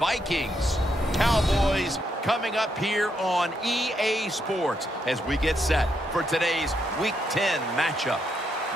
Vikings, Cowboys coming up here on EA Sports as we get set for today's Week 10 matchup.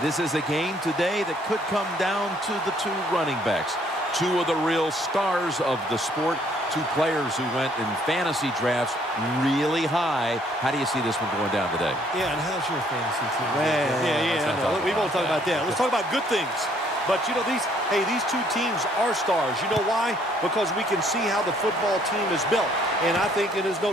This is a game today that could come down to the two running backs. Two of the real stars of the sport. Two players who went in fantasy drafts really high. How do you see this one going down today? Yeah, and how's your fantasy team? Man, yeah, yeah, yeah. we won't talk about that. Let's talk about good things. But, you know, these hey, these two teams are stars. You know why? Because we can see how the football team is built. And I think there's no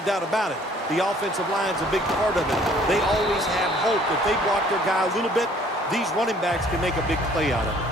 doubt about it. The offensive line's a big part of it. They always have hope. If they block their guy a little bit, these running backs can make a big play out of it.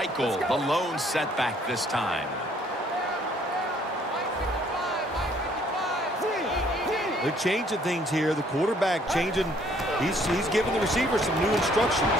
Michael, the lone setback this time. They're changing things here. The quarterback changing. He's, he's giving the receiver some new instructions.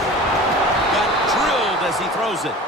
Got drilled as he throws it.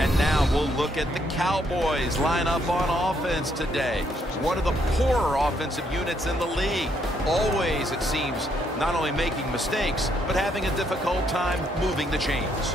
And now we'll look at the Cowboys line up on offense today. One of the poorer offensive units in the league. Always, it seems, not only making mistakes, but having a difficult time moving the chains.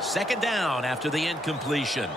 Second down after the incompletion.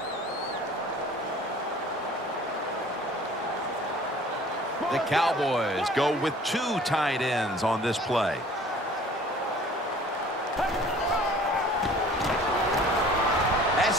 The Cowboys go with two tight ends on this play.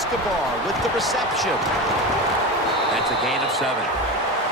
Escobar with the reception. That's a gain of seven.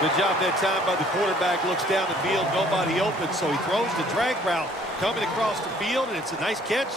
Good job that time by the quarterback. Looks down the field, nobody open, so he throws the drag route coming across the field, and it's a nice catch,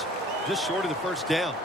just short of the first down.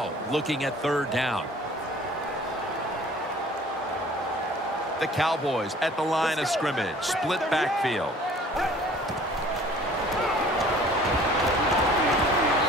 Now looking at third down. The Cowboys at the line of scrimmage. Split backfield.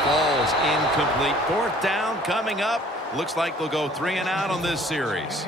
Falls incomplete. Fourth down coming up. Looks like they'll go three and out on this series.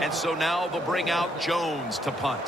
And so now they'll bring out Jones to punt.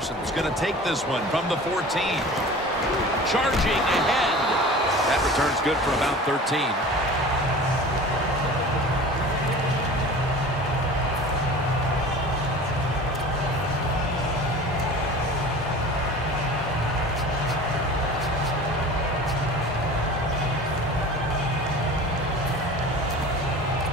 Patterson's going to take this one from the 14. Charging ahead. That return's good for about 13.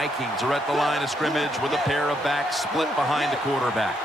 Vikings are at the line of scrimmage with a pair of backs split behind the quarterback.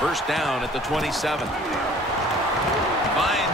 First down at the 27. Finds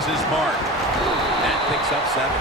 his mark. That picks up seven.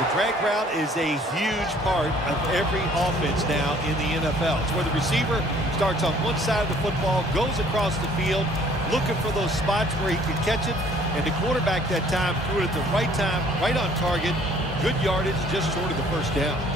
The drag route is a huge part of every offense now in the NFL. It's where the receiver starts on one side of the football, goes across the field, looking for those spots where he can catch it, and the quarterback that time threw it at the right time, right on target. Good yardage, just short of the first down.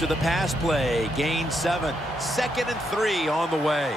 After the pass play, gain seven. Second and three on the way.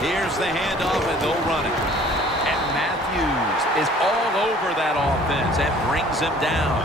Here's the handoff, and they'll run it. And Matthews is all over that offense and brings him down.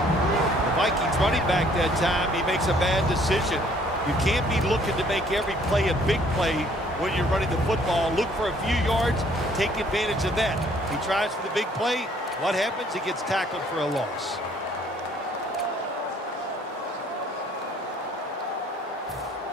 The Vikings running back that time, he makes a bad decision. You can't be looking to make every play a big play when you're running the football. Look for a few yards, take advantage of that. He tries for the big play. What happens? He gets tackled for a loss.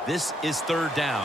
This is third down.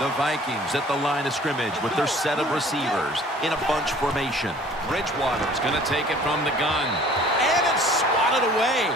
The Vikings at the line of scrimmage with their set of receivers in a bunch formation. Bridgewater's going to take it from the gun. And it's swatted away.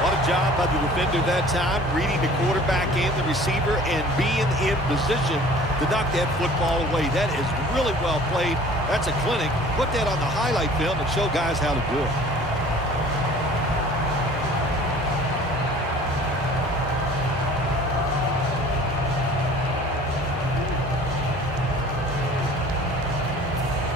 What a job by the defender that time, reading the quarterback and the receiver and being in position to knock that football away. That is really well played. That's a clinic. Put that on the highlight film and show guys how to do it.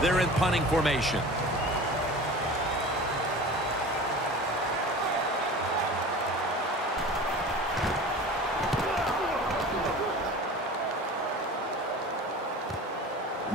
They're in punting formation.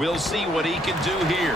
We'll see what he can do here.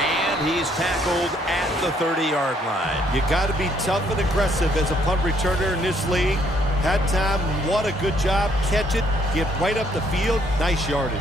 And he's tackled at the 30-yard line. You got to be tough and aggressive as a punt returner in this league. Had time, what a good job. Catch it, get right up the field. Nice yardage.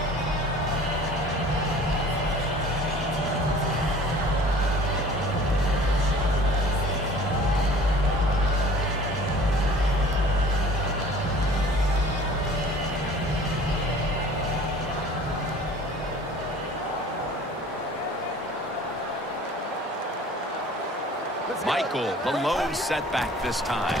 The lone setback this time.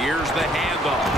Here's the handoff.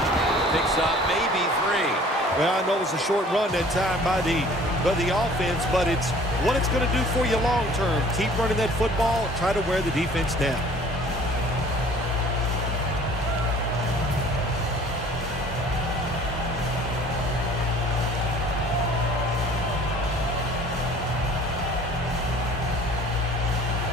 Picks up maybe three. Well, I know it was a short run that time by the by the offense, but it's what it's going to do for you long term. Keep running that football, try to wear the defense down.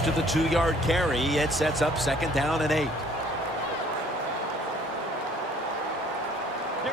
After the two-yard carry, it sets up second down and eight.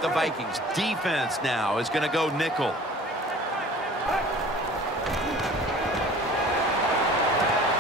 The Vikings defense now is going to go nickel.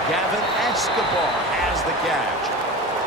Gavin Escobar has the catch.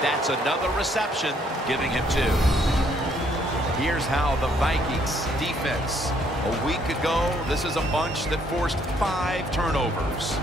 That's another reception, giving him two. Here's how the Vikings defense. A week ago, this is a bunch that forced five turnovers.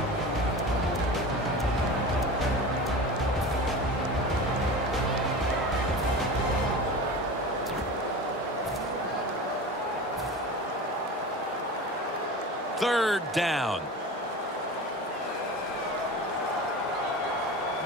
Third down.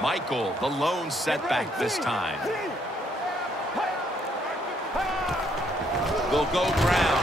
Michael, the lone setback this time. They'll go ground.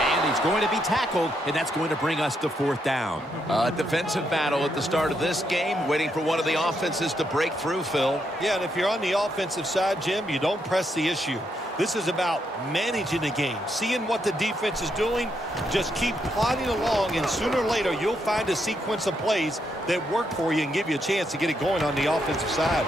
And he's going to be tackled, and that's going to bring us to fourth down. A defensive battle at the start of this game, waiting for one of the offenses to break through, Phil. Yeah, and if you're on the offensive side, Jim, you don't press the issue. This is about managing the game, seeing what the defense is doing. Just keep plodding along, and sooner or later, you'll find a sequence of plays that work for you and give you a chance to get it going on the offensive side.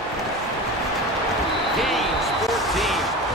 Gains 14.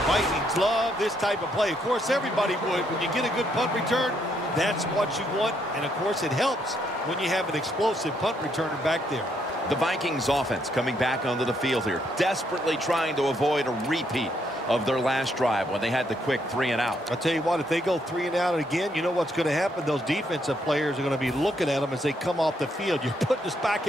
Vikings love this type of play. Of course, everybody would. When you get a good punt return, that's what you want. And, of course, it helps when you have an explosive punt returner back there. The Vikings offense coming back onto the field here, desperately trying to avoid a repeat of their last drive when they had the quick three and out. I'll tell you what, if they go three and out again, you know what's going to happen? Those defensive players are going to be looking at them as they come off the field. You're putting us back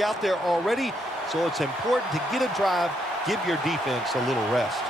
out there already, so it's important to get a drive, give your defense a little rest.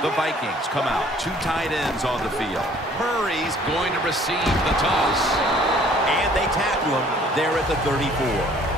The Vikings come out, two tight ends on the field. Murray's going to receive the toss. And they tackle him there at the 34.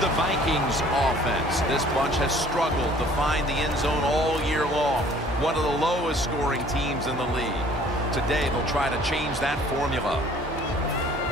The Vikings offense. This bunch has struggled to find the end zone all year long. One of the lowest scoring teams in the league. Today they'll try to change that formula.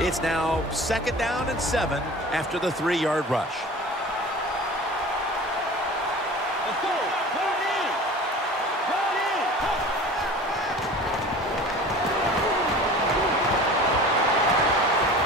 It's now second down and seven after the three-yard rush.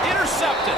Intercepted.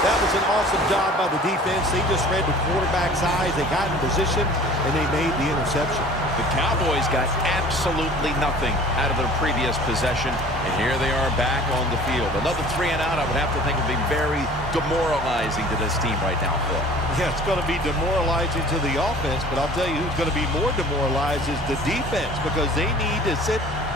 That was an awesome job by the defense. They just read the quarterback's eyes. They got in position, and they made the interception. The Cowboys got absolutely nothing out of their previous possession, and here they are back on the field. Another three and out, I would have to think, would be very demoralizing to this team right now, Phil. Yeah, it's going to be demoralizing to the offense, but I'll tell you who's going to be more demoralized is the defense because they need to sit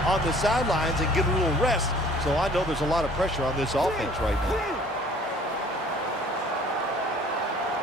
on the sidelines and get a little rest. So I know there's a lot of pressure on this offense right now.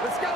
Let's go.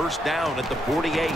First down at the 48.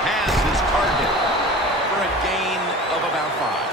Has his target for a gain of about five.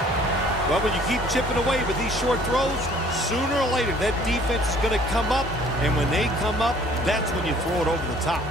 Well, when you keep chipping away with these short throws, sooner or later that defense is going to come up, and when they come up, that's when you throw it over the top.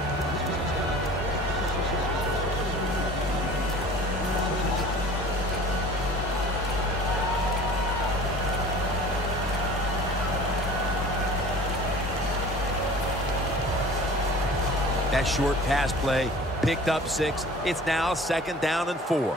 That short pass play picked up six. It's now second down and four.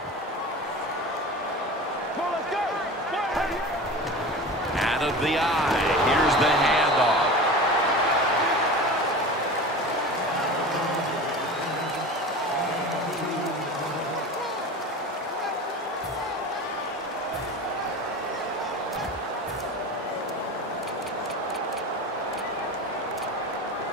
Out of the I. Here's the handoff.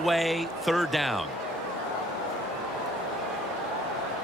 On the way, third down.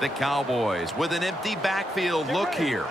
The Cowboys with an empty backfield look here.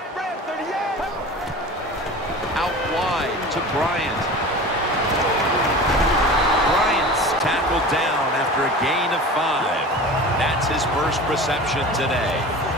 Out wide to Bryant. Bryant's tackled down after a gain of five. That's his first reception today.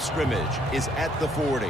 Of scrimmage is at the 40.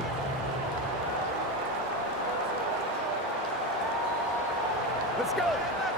Let's go.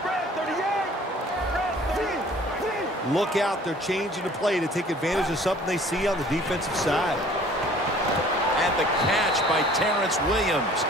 Red 38. Red Look out, they're changing the play to take advantage of something they see on the defensive side. And the catch by Terrance Williams.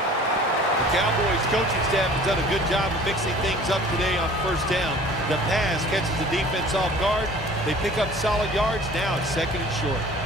The Cowboys coaching staff has done a good job of mixing things up today on first down. The pass catches the defense off guard. They pick up solid yards. Now it's second and short.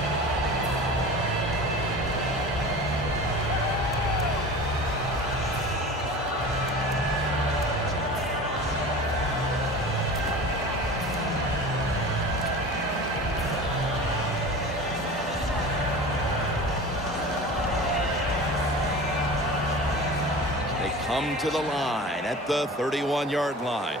They come to the line at the 31-yard line.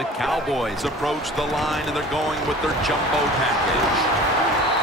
The Cowboys approach the line and they're going with their jumbo package.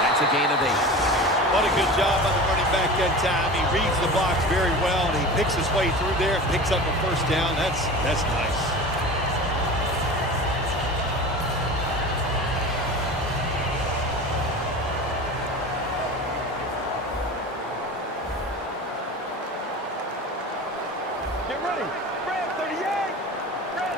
That's a gain of eight. What a good job by the running back that time. He reads the box very well, and he picks his way through there picks up a first down. That's, that's nice.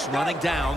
Play running down.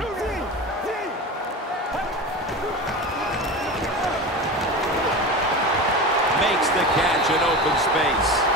Makes the catch in open space.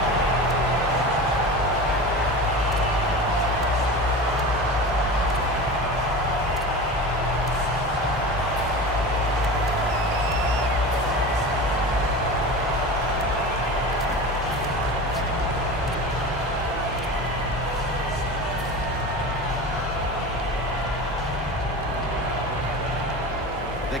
The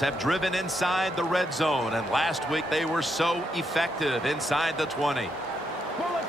Cowboys have driven inside the red zone, and last week they were so effective inside the 20. Well.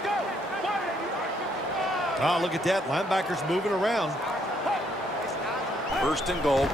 Oh, look at that. Linebackers moving around. First and goal.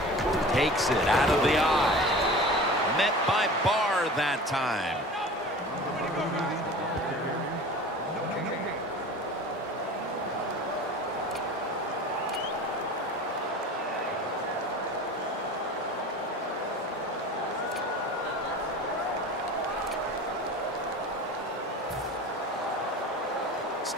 Takes it out of the I. Met by Barr that time.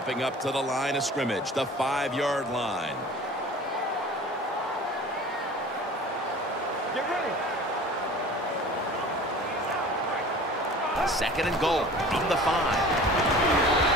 Stepping up to the line of scrimmage, the five-yard line. Get ready. Second and goal from the five.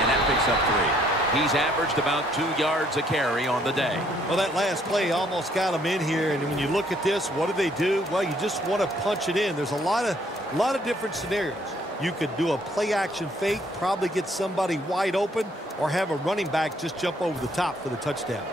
And that picks up three. He's averaged about two yards a carry on the day. Well, that last play almost got him in here. And when you look at this, what do they do? Well, you just want to punch it in. There's a lot of, a lot of different scenarios. You could do a play action fake, probably get somebody wide open, or have a running back just jump over the top for the touchdown.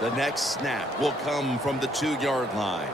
The next snap will come from the two-yard line.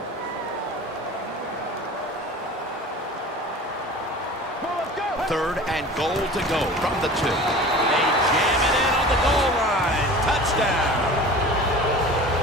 Third and goal to go from the two. They jam it in on the goal line. Touchdown.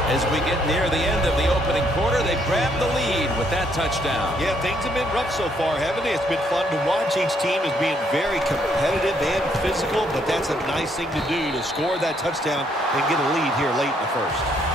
As we get near the end of the opening quarter, they grab the lead with that touchdown. Yeah, things have been rough so far, haven't they? It's been fun to watch. Each team is being very competitive and physical, but that's a nice thing to do to score that touchdown and get a lead here late in the first.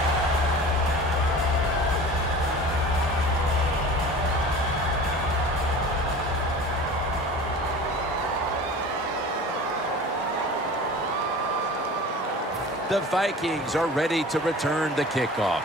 The Vikings are ready to return the kickoff.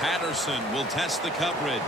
Patterson will test the coverage.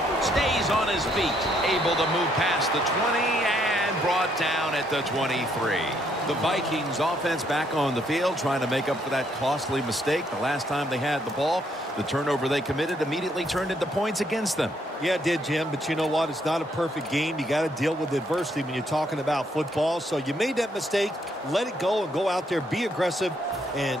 Stays on his feet. Able to move past the 20 and brought down at the 23. The Vikings offense back on the field trying to make up for that costly mistake the last time they had the ball. The turnover they committed immediately turned into points against them. Yeah, it did, Jim. But you know what? It's not a perfect game. You got to deal with adversity when you're talking about football. So you made that mistake. Let it go and go out there, be aggressive, and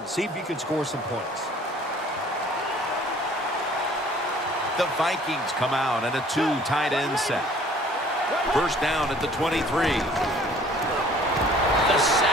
see if you can score some points. The Vikings come out in a two tight end set. First down at the 23.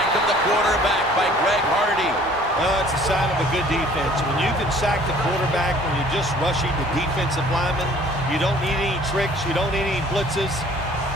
Sack of the quarterback by Greg Hardy. Well, it's a sign of a good defense. When you can sack the quarterback when you're just rushing the defensive lineman, you don't need any tricks, you don't need any blitzes.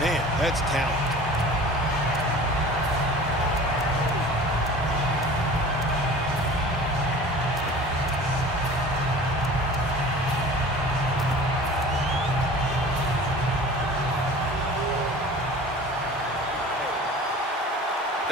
Man, that's talent.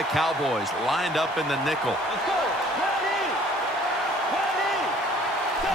Cowboys lined up in the nickel.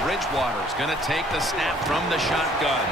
Bridgewater's going to take the snap from the shotgun.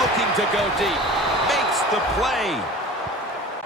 Looking to go deep. Makes the play.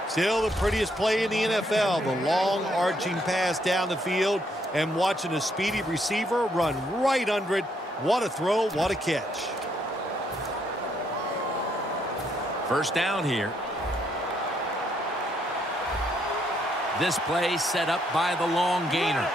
Still the prettiest play in the NFL. The long arching pass down the field and watching a speedy receiver run right under it. What a throw, what a catch. First down here. This play set up by the long gainer.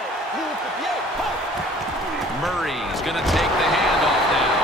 Murray's going to take the handoff now.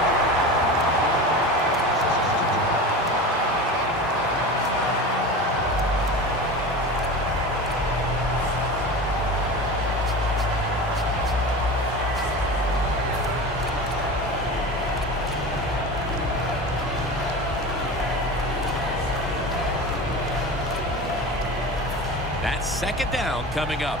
That's second down coming up.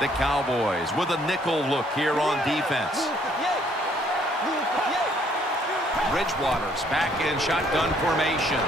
The Cowboys with a nickel look here on defense. Bridgewater's back in shotgun formation.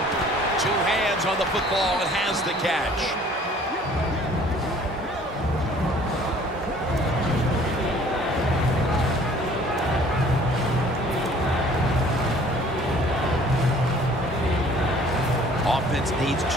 Two hands on the football and has the catch.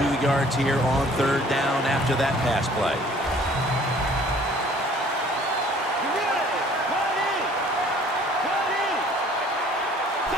Two yards here on third down after that pass play.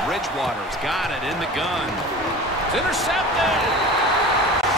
Bridgewater's got it in the gun. It's intercepted.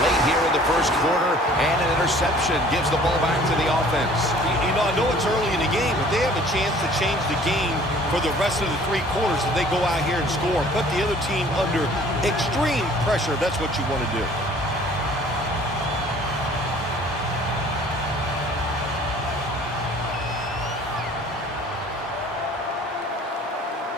Late here in the first quarter, and an interception gives the ball back to the offense. You, you know, I know it's early in the game, but they have a chance to change the game for the rest of the three quarters if they go out here and score. Put the other team under extreme pressure. That's what you want to do.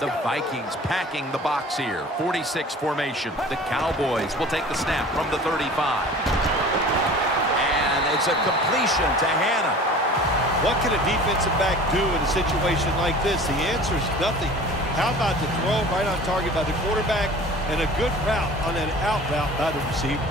The Vikings packing the box here. 46 formation. The Cowboys will take the snap from the 35. And it's a completion to Hanna. What can a defensive back do in a situation like this? The answer is nothing. How about the throw right on target by the quarterback and a good route on an out route by the receiver?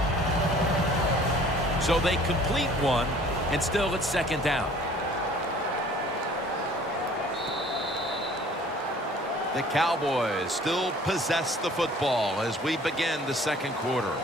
So they complete one, and still it's second down. The Cowboys still possess the football as we begin the second quarter.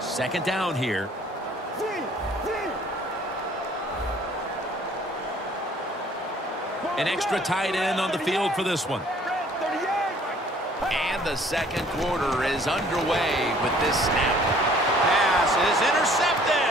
Second down here. An extra tight end on the field for this one. And the second quarter is underway with this snap. Pass is intercepted.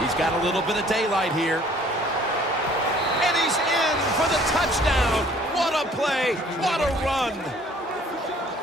He's got a little bit of daylight here. And he's in for the touchdown. What a play. What a run.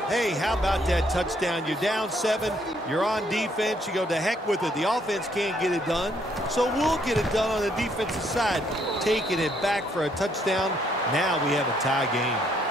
Hey, how about that touchdown? You're down seven. You're on defense. You go to heck with it. The offense can't get it done. So we'll get it done on the defensive side. Taking it back for a touchdown. Now we have a tie game.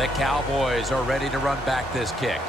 The Cowboys are ready to run back this kick.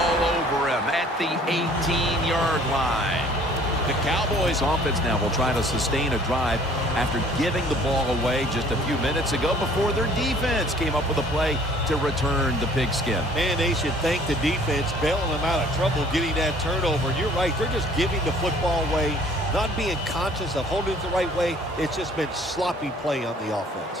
Cowboys offense now will try to sustain a drive after giving the ball away just a few minutes ago before their defense came up with a play to return the pigskin. Man, they should thank the defense bailing them out of trouble getting that turnover. And you're right, they're just giving the football away, not being conscious of holding it the right way. It's just been sloppy play on the offense.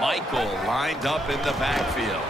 Michael lined up in the backfield.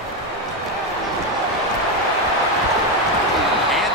And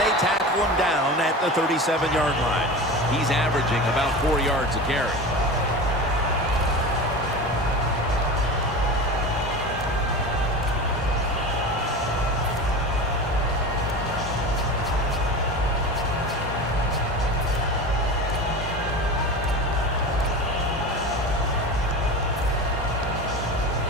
him down at the 37-yard line. He's averaging about four yards a carry.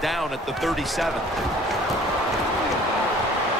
Down at the 37.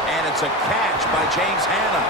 And it's a catch by James Hanna.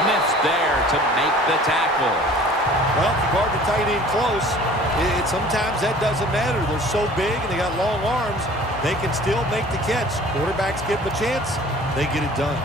Smith's there to make the tackle. Well, if you guard the tight end close, it, sometimes that doesn't matter. They're so big and they got long arms, they can still make the catch. Quarterbacks give them a chance, they get it done.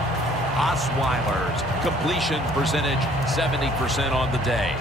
Osweiler's completion percentage 70% on the day.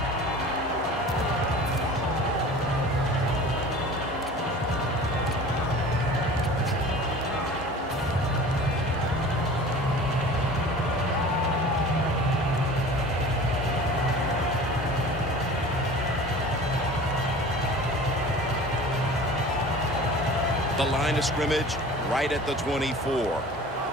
The line of scrimmage right at the 24.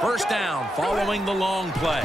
First down following the long play.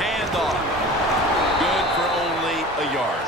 Handoff. Good for only a yard.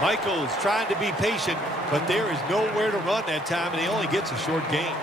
Michael is trying to be patient, but there is nowhere to run that time, and he only gets a short gain.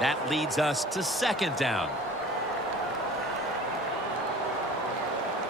That leads us to second down.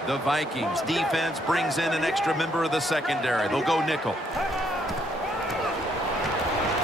The Vikings defense brings in an extra member of the secondary. They'll go nickel.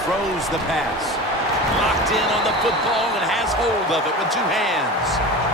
Throws the pass. Locked in on the football and has hold of it with two hands.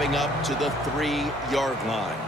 Stepping up to the three-yard line.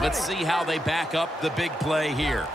Let's see how they back up the big play here.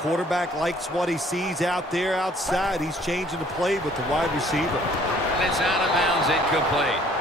Quarterback likes what he sees out there outside. He's changing the play with the wide receiver. And it's out of bounds, incomplete.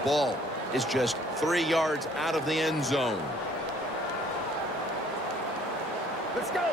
The ball is just three yards out of the end zone. Let's go.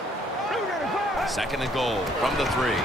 Blue ready, fire. Second and goal from the three.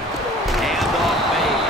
Handoff made.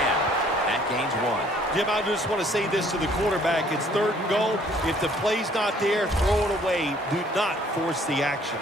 And that gains one. Jim, I just want to say this to the quarterback. It's third and goal. If the play's not there, throw it away. Do not force the action.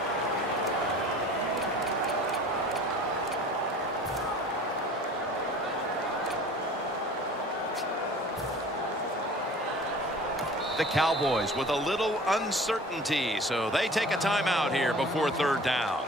The Cowboys with a little uncertainty, so they take a timeout here before third down.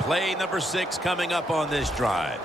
Play number six coming up on this drive.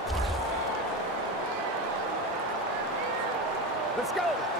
Let's go.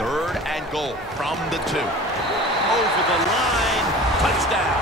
Third and goal from the two. Over the line. Touchdown.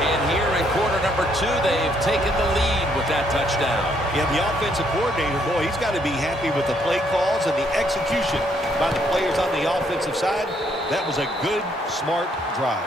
And here in quarter number two, they've taken the lead with that touchdown. Yeah, the offensive coordinator, boy, he's got to be happy with the play calls and the execution by the players on the offensive side. That was a good, smart drive.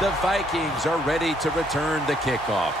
The Vikings are ready to return the kickoff.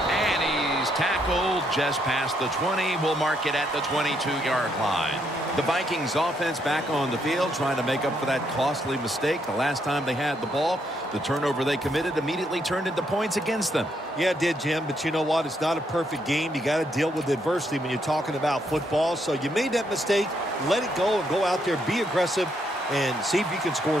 And he's tackled just past the 20. We'll mark it at the 22-yard line. The Vikings offense back on the field trying to make up for that costly mistake. The last time they had the ball, the turnover they committed immediately turned into points against them. Yeah, it did, Jim, but you know what? It's not a perfect game. You got to deal with adversity when you're talking about football. So you made that mistake. Let it go and go out there, be aggressive, and see if you can score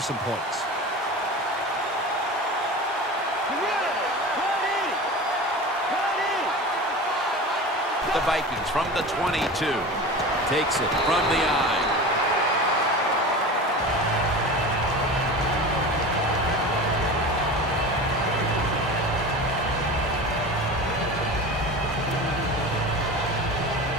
some points. The Vikings from the 22. Takes it from the eye.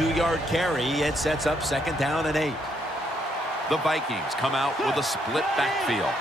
Two-yard carry, it sets up second down and eight. The Vikings come out with a split backfield.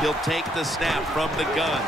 He'll take the snap from the gun.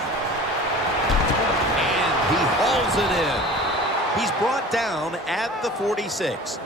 And he hauls it in. He's brought down at the 46.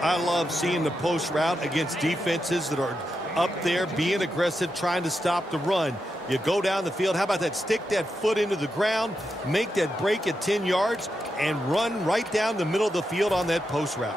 I love seeing the post route against defenses that are up there being aggressive, trying to stop the run. You go down the field. How about that? Stick that foot into the ground, make that break at 10 yards, and run right down the middle of the field on that post route.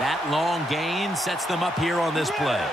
That long gain sets them up here on this play.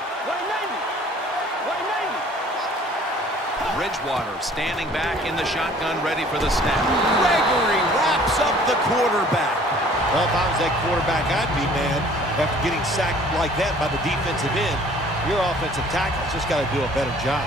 Bridgewater standing back in the shotgun ready for the snap. Gregory wraps up the quarterback. Well, if I was that quarterback, I'd be mad after getting sacked like that by the defensive end. Your offensive tackle's just got to do a better job.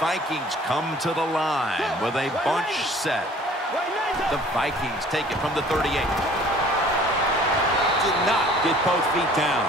Vikings come to the line with a bunch set. The Vikings take it from the 38. Did not get both feet down.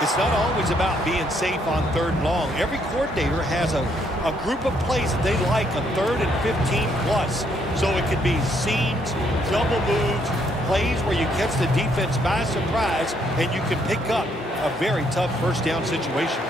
It's not always about being safe on third and long. Every coordinator has a, a group of plays that they like a third and 15 plus. So it could be seams, double moves, plays where you catch the defense by surprise and you can pick up a very tough first down situation.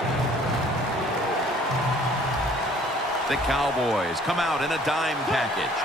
The Cowboys come out in a dime package.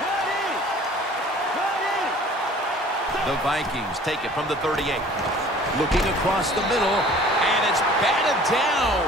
The Vikings take it from the 38. Looking across the middle, and it's batted down.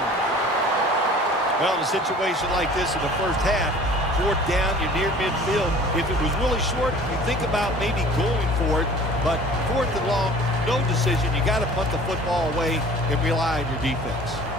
Well, in a situation like this in the first half, fourth down, you're near midfield. If it was really short, you think about maybe going for it, but fourth and long, no decision. You got to punt the football away and rely on your defense.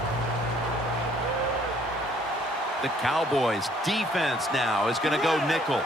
The Cowboys defense now is going to go nickel.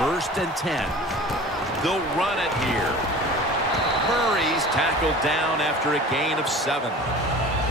First and 10. They'll run it here. Murray's tackled down after a gain of seven.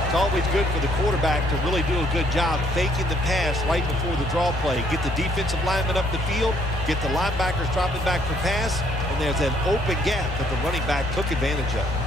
It's always good for the quarterback to really do a good job faking the pass right before the draw play. Get the defensive lineman up the field, get the linebackers dropping back for pass, and there's an open gap that the running back took advantage of.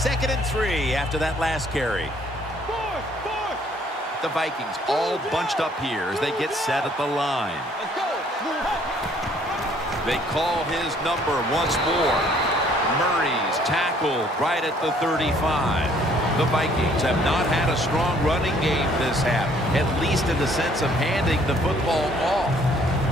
Second and three after that last carry. The Vikings all bunched up here as they get set at the line. They call his number once more. Murray's tackled right at the 35. The Vikings have not had a strong running game this half, at least in the sense of handing the football off.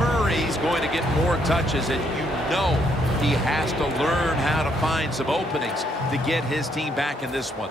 Murray's going to get more touches, and you know he has to learn how to find some openings to get his team back in this one.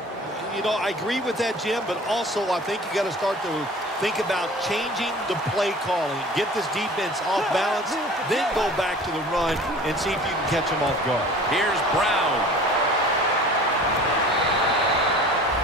You know, I agree with that, Jim, but also I think you got to start to think about changing the play calling. Get this defense off balance, then go back to the run and see if you can catch them off guard. Here's Brown.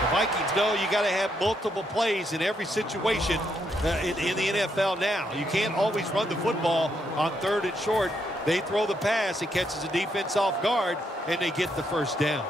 The Vikings know you got to have multiple plays in every situation uh, in, in the NFL now. You can't always run the football on third and short. They throw the pass, it catches the defense off guard, and they get the first down.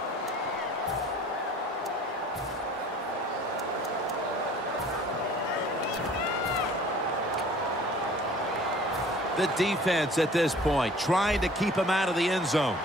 The defense at this point trying to keep him out of the end zone.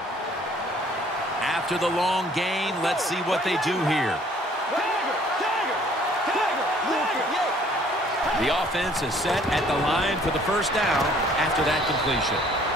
After the long gain, let's see what they do here. The offense is set at the line for the first down after that completion.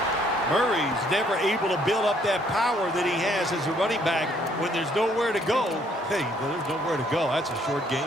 Murray's never able to build up that power that he has as a running back when there's nowhere to go. Hey, there's nowhere to go. That's a short game.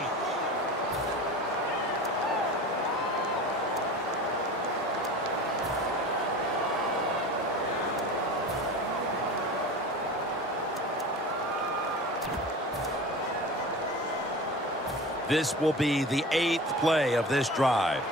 This will be the eighth play of this drive.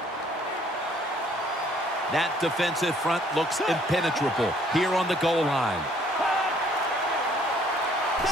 That defensive front looks impenetrable here on the goal line.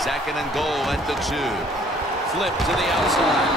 Second and goal at the two. Flip to the outside.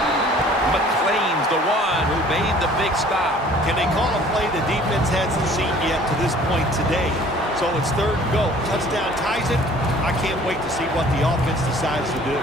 McLean's the one who made the big stop. Can they call a play the defense hasn't seen yet to this point today? So it's third and goal. Touchdown ties it. I can't wait to see what the offense decides to do.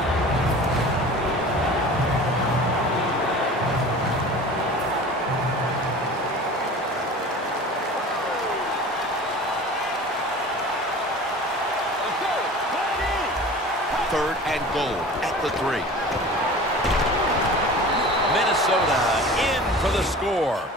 At the three. Minnesota in for the score.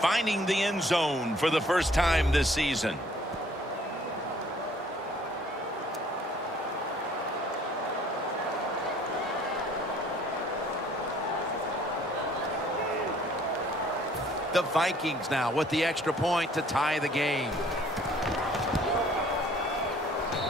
Finding the end zone for the first time this season. The Vikings now with the extra point to tie the game.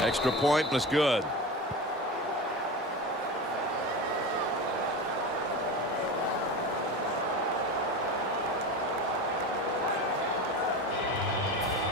Extra point was good.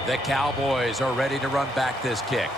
The Cowboys are ready to run back this kick.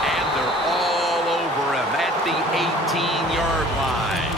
And they're all over him at the 18-yard line.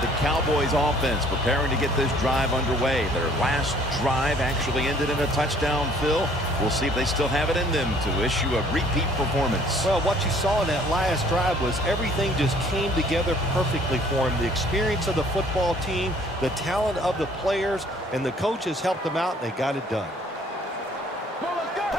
The Cowboys offense preparing to get this drive underway. Their last drive actually ended in a touchdown, Phil. We'll see if they still have it in them to issue a repeat performance. Well, what you saw in that last drive was everything just came together perfectly for him. The experience of the football team, the talent of the players, and the coaches helped them out, they got it done.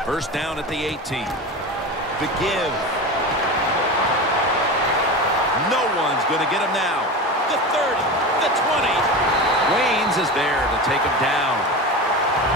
First down at the 18. The give. No one's going to get him now. The 30, the 20. Waynes is there to take him down.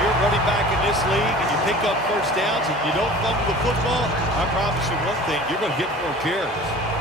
You're running back in this league, and you pick up first downs, and you don't fumble the football, I promise you one thing, you're going to get more carries.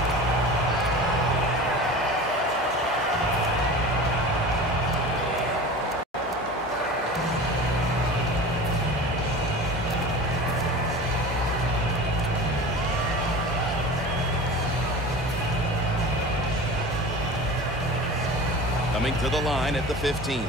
Line at the 15.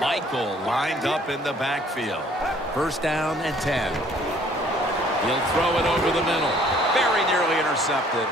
Michael lined up in the backfield. First down and 10. He'll throw it over the middle. Very nearly intercepted.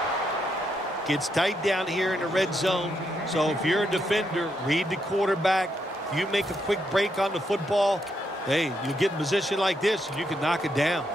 Gets tight down here in the red zone. So if you're a defender, read the quarterback. If you make a quick break on the football, hey, you get in position like this, and you can knock it down.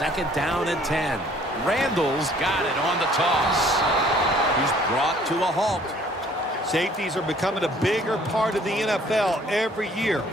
Second down and 10. Randle's Got it on the toss. he's brought to a halt. Safeties are becoming a bigger part of the NFL every year.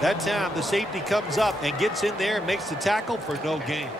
That time, the safety comes up and gets in there and makes the tackle for no gain.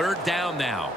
Third down now.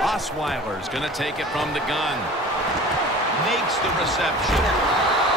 Osweiler's going to take it from the gun. Makes the reception.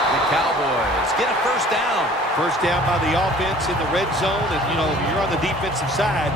The Cowboys get a first down. First down by the offense in the red zone, and, you know, you're on the defensive side.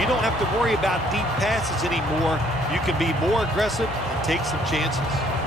You don't have to worry about deep passes anymore. You can be more aggressive and take some chances.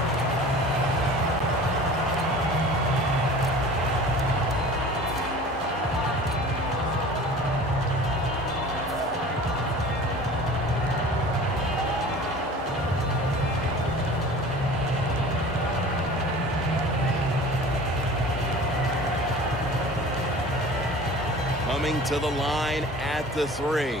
To the line at the three.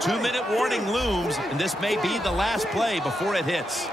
Two-minute warning looms, and this may be the last play before it hits.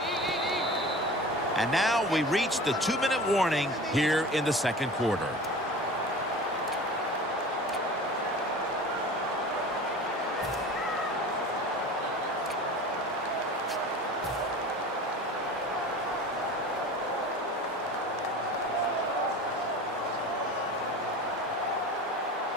And now we reach the two-minute warning here in the second quarter.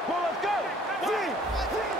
Well, let's go. Three. Three.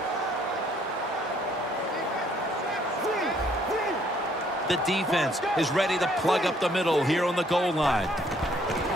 Three. The defense is ready to plug up the middle here on the goal line.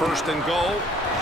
First and goal.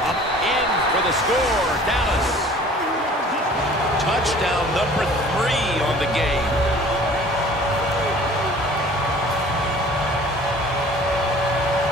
Up in for the score. Dallas. Touchdown number three on the game.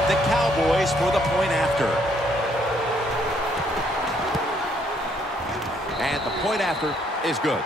The Cowboys for the point after. And the point after is good.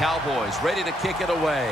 Cowboys ready to kick it away.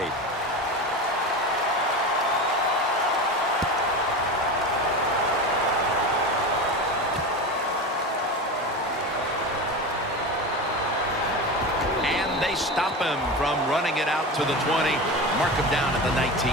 And they stop him from running it out to the 20. Mark him down at the 19.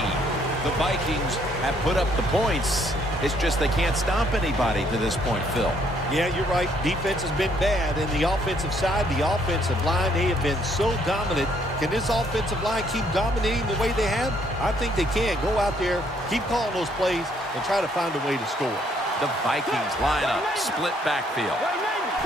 The Vikings have put up the points. It's just they can't stop anybody to this point, Phil. Yeah, you're right. Defense has been bad. And the offensive side, the offensive line, they have been so dominant. Can this offensive line keep dominating the way they have? I think they can. Go out there, keep calling those plays, and try to find a way to score. The Vikings line up, split backfield.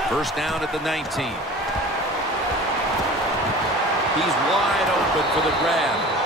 First down at the 19. He's wide open for the grab.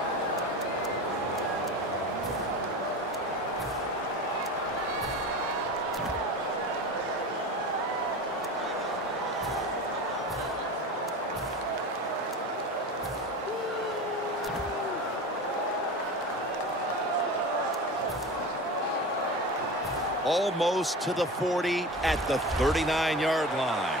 Almost to the 40 at the 39-yard line.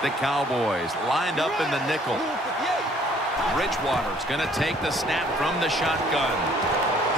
The Cowboys lined up in the nickel. Bridgewater's going to take the snap from the shotgun.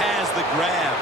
Has the grab.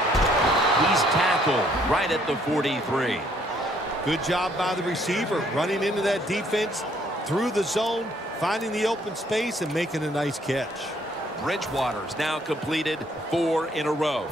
He's tackled right at the 43. Good job by the receiver, running into that defense through the zone, finding the open space, and making a nice catch. Bridgewater's now completed four in a row.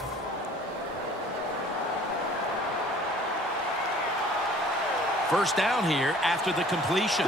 First down here after the completion.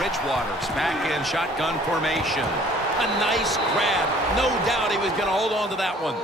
Bridgewater's back in shotgun formation. A nice grab. No doubt he was going to hold on to that one.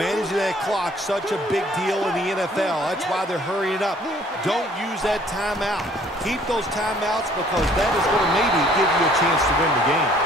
Managing that clock, such a big deal in the NFL. That's why they're hurrying up. Don't use that timeout. Keep those timeouts because that is going to maybe give you a chance to win the game.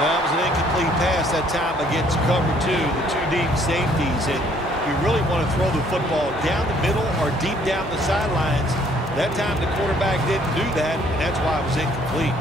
That was an incomplete pass that time against cover two, the two deep safeties. And you really want to throw the football down the middle or deep down the sidelines. That time the quarterback didn't do that, and that's why it was incomplete.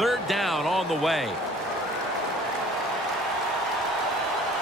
Third down on the way.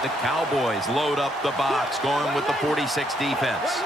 The Cowboys load up the box, going with the 46 defense.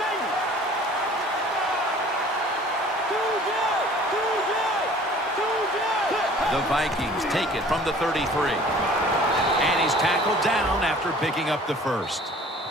The Vikings take it from the 33. And he's tackled down after picking up the first.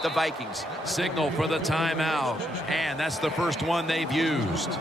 The Vikings signal for the timeout. And that's the first one they've used.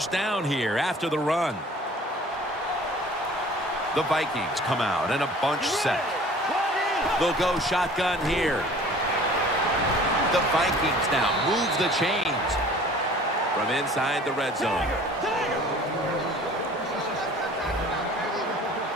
First down here after the run. The Vikings come out in a bunch set. They'll go shotgun here. The Vikings now move the chains from inside the red zone.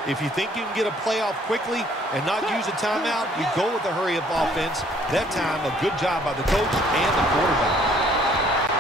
If you think you can get a playoff quickly and not use a timeout, you go with the hurry-up offense. That time, a good job by the coach and the quarterback.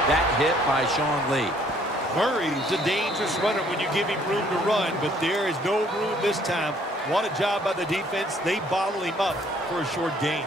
That hit by Sean Lee. Murray's a dangerous runner when you give him room to run, but there is no room this time. What a job by the defense. They bottle him up for a short gain.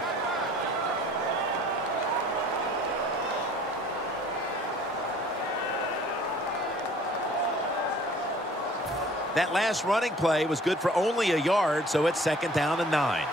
That last running play was good for only a yard, so it's second down and nine.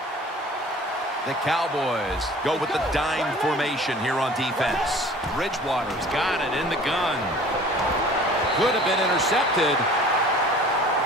The Cowboys go with the dime formation here on defense. Bridgewater's got it in the gun. Could have been intercepted.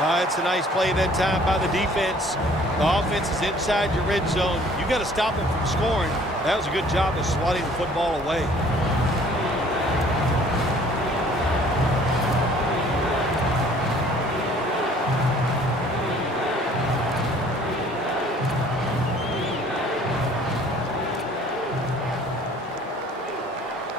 Uh, it's a nice play that time by the defense. The offense is inside your red zone. You've got to stop them from scoring. That was a good job of swatting the football away.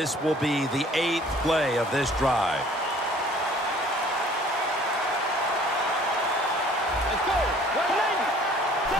This will be the eighth play of this drive.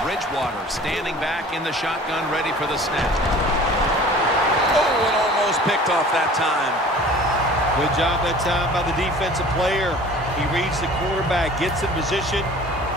Bridgewater standing back in the shotgun ready for the snap. Oh, it almost picked off that time. Good job that time by the defensive player. He reads the quarterback, gets in position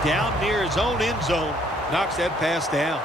down near his own end zone, knocks that pass down.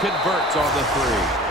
Converts on the three.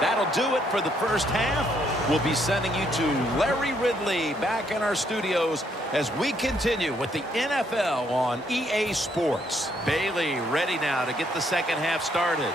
That'll do it for the first half. We'll be sending you to Larry Ridley back in our studios as we continue with the NFL on EA Sports. Bailey ready now to get the second half started.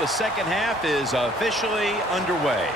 The second half is officially underway.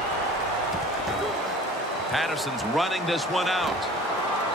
Patterson's running this one out.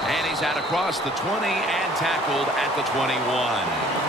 And he's out across the 20 and tackled at the 21.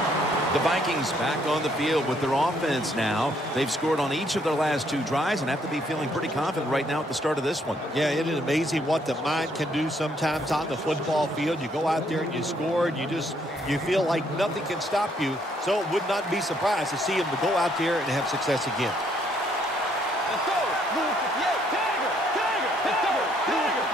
The Vikings back on the field with their offense now. They've scored on each of their last two drives and have to be feeling pretty confident right now at the start of this one. Yeah, it is amazing what the mind can do sometimes on the football field. You go out there and you score and you just you feel like nothing can stop you. So it would not be surprised to see them to go out there and have success again.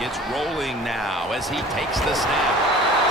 gets rolling now as he takes the snap.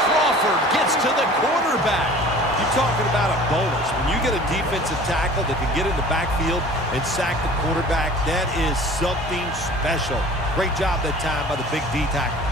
Crawford gets to the quarterback. You're talking about a bonus. When you get a defensive tackle that can get in the backfield and sack the quarterback, that is something special. Great job that time by the big D tackle.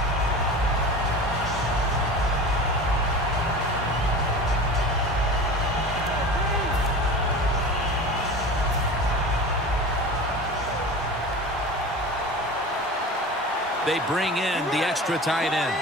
Bring in the extra tight end.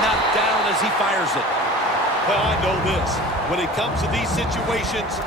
Knocked down as he fires it. Well, I know this. When it comes to these situations,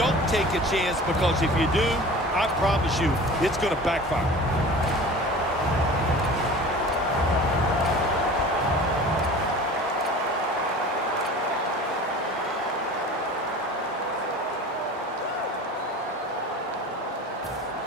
don't take a chance because if you do, I promise you, it's going to backfire.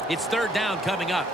It's third down coming up.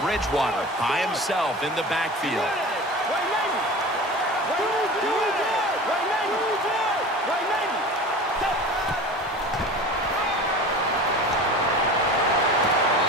Bridgewater by himself in the backfield.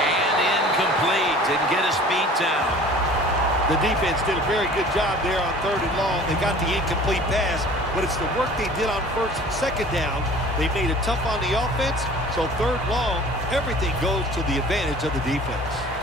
And incomplete. Didn't get his feet down. The defense did a very good job there on third and long. They got the incomplete pass, but it's the work they did on first and second down. They made it tough on the offense, so third long, everything goes to the advantage of the defense.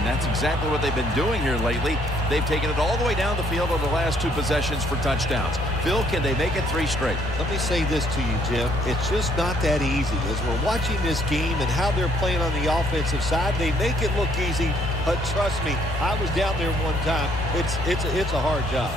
And that's exactly what they've been doing here lately. They've taken it all the way down the field over the last two possessions for touchdowns. Phil, can they make it three straight? Let me say this to you, Jim. It's just not that easy. As we're watching this game and how they're playing on the offensive side, they make it look easy. But trust me, I was down there one time. It's it's a, it's a hard job.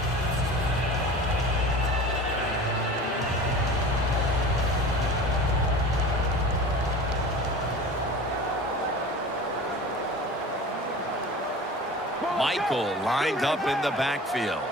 Michael lined up in the backfield.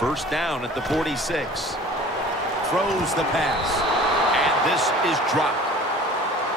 First down at the 46. Throws the pass. And this is dropped.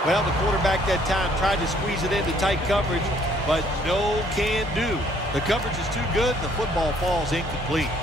Well, the quarterback that time tried to squeeze it into tight coverage, but no can do. The coverage is too good, the football falls incomplete.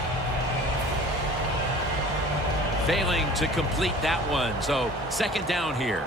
Failing to complete that one. So second down here.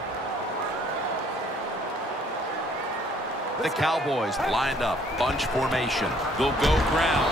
The Cowboys lined up. Bunch formation. They'll go ground.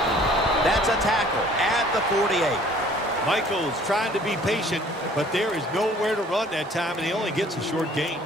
That's a tackle at the 48. Michael's trying to be patient, but there is nowhere to run that time, and he only gets a short gain.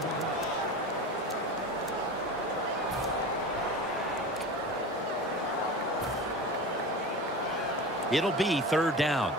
It'll be third down.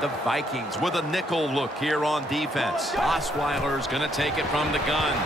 The Vikings with a nickel look here on defense. Osweiler's going to take it from the gun.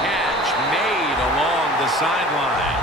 Catch made along the sideline.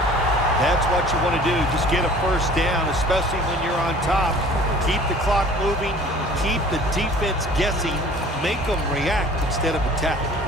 That's what you want to do. Just get a first down, especially when you're on top. Keep the clock moving. Keep the defense guessing. Make them react instead of attack.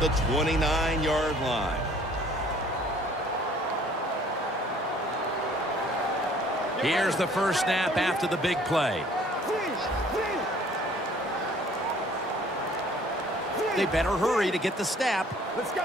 The 29-yard line. Here's the first snap after the big play. They better hurry to get the snap. Let's go.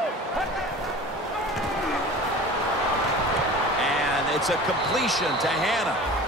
And it's a completion to Hanna.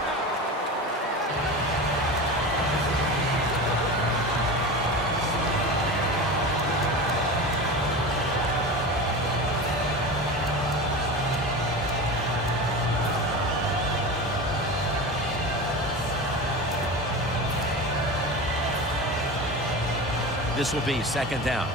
This will be second down.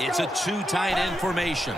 It's a two tight end formation.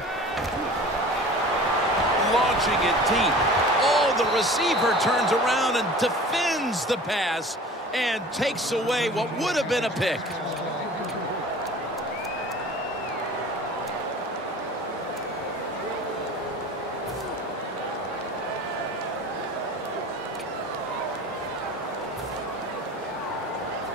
Launching it deep. Oh, the receiver turns around and defends the pass and takes away what would have been a pick.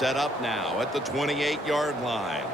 set up now at the 28-yard line.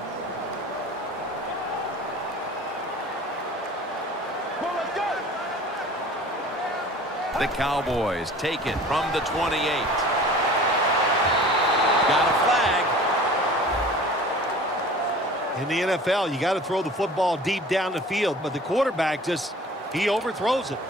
The Cowboys take it from the 28. Got a flag. In the NFL, you got to throw the football deep down the field, but the quarterback just, he overthrows it.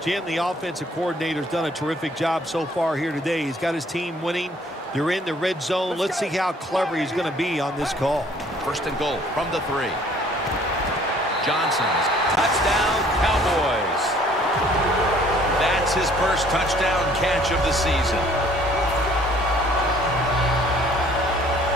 Jim, the offensive coordinator's done a terrific job so far here today. He's got his team winning. They're in the red zone. Let's see how clever he's going to be on this call. First and goal from the three. Johnson's touchdown Cowboys. That's his first touchdown catch of the season.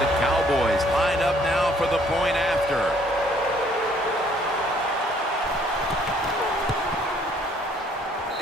The Cowboys line up now for the point after.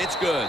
It's good.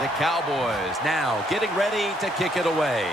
The Cowboys now getting ready to kick it away.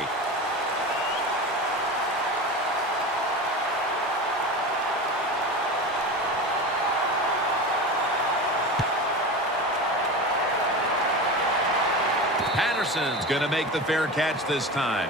Patterson's going to make the fair catch this time.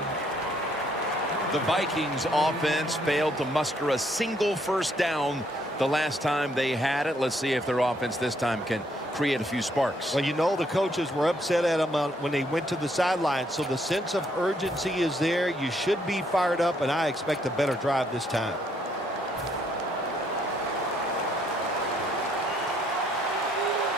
The Vikings offense failed to muster a single first down the last time they had it. Let's see if their offense this time can create a few sparks. Well, you know the coaches were upset at them uh, when they went to the sideline, so the sense of urgency is there. You should be fired up, and I expect a better drive this time.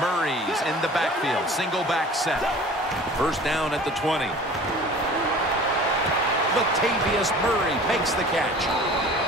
Murray's in the backfield. Single back set. First down at the 20. Latavius Murray makes the catch.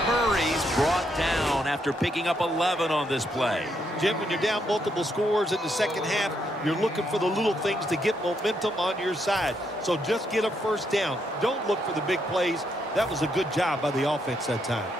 Murray's brought down after picking up 11 on this play. Jim, when you're down multiple scores in the second half, you're looking for the little things to get momentum on your side. So just get a first down. Don't look for the big plays. That was a good job by the offense that time.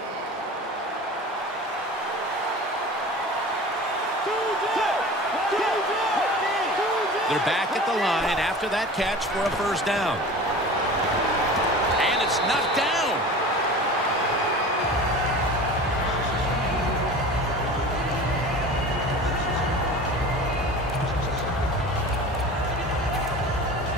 They're back at the line after that catch for a first down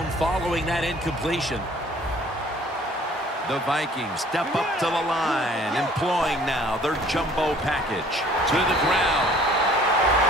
down following that incompletion. The Vikings step up to the line, employing now their jumbo package. To the ground.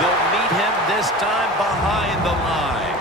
They'll meet him this time behind the line.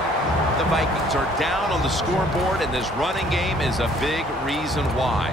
The Vikings are down on the scoreboard, and this running game is a big reason why.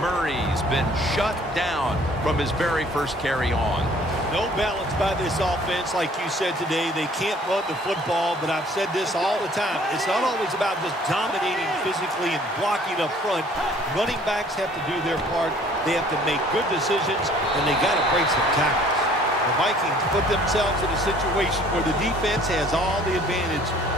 Murray's been shut down from his very first carry on. No balance by this offense, like you said today. They can't run the football, but I've said this all the time. It's not always about just dominating physically and blocking up front. Running backs have to do their part. They have to make good decisions, and they got to break some tackles. The Vikings put themselves in a situation where the defense has all the advantage.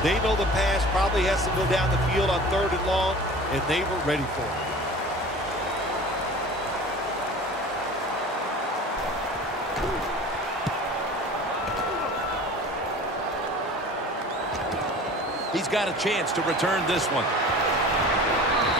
They know the pass probably has to go down the field on third and long, and they were ready for it. He's got a chance to return this one.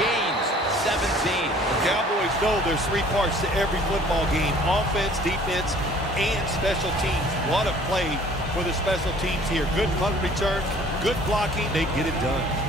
Gains 17. The Cowboys know there's three parts to every football game. Offense, defense, and special teams. What a play for the special teams here. Good punt return, good blocking. They get it done.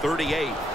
38.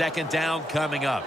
Second down coming up.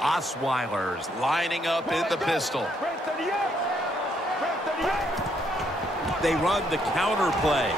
Osweiler's lining up in the pistol. Break 38. Break 38. They run the counter play.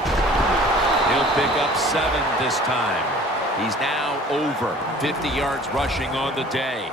He'll pick up seven this time. He's now over 50 yards rushing on the day.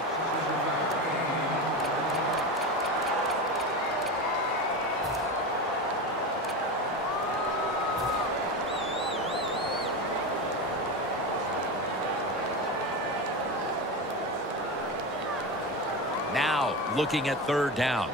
Now looking at third down.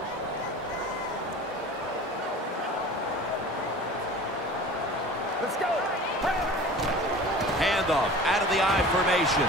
Let's go. Handoff out of the I formation.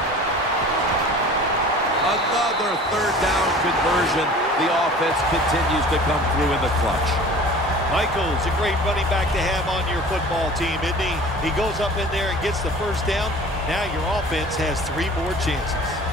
Another third down conversion. The offense continues to come through in the clutch. Michael's a great running back to have on your football team, isn't he? He goes up in there and gets the first down. Now your offense has three more chances.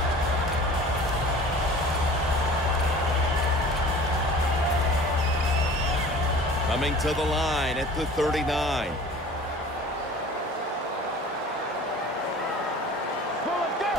Coming to the line at the 39.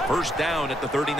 First down at the 39.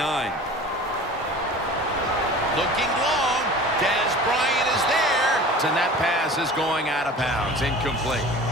Looking long. Dez Bryant is there. And that pass is going out of bounds. Incomplete.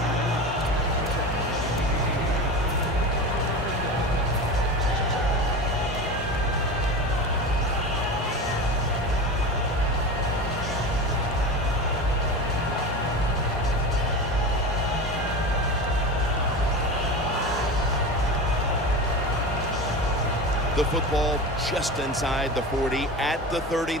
The football just inside the 40 at the 39.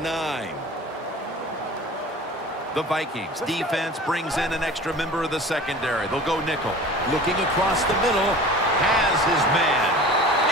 The Vikings defense brings in an extra member of the secondary. They'll go nickel. Looking across the middle. Has his man.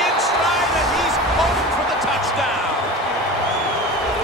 Inside, and he's home for the touchdown.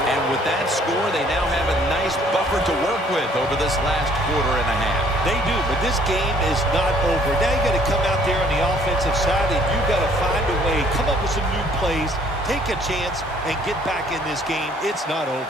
And with that score, they now have a nice buffer to work with over this last quarter and a half. They do, but this game is not over. Now you got to come out there on the offensive side and you got to find a way, come up with some new plays, take a chance, and get back in this game. It's not over.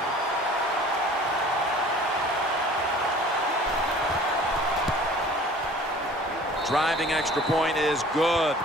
Driving extra point is good.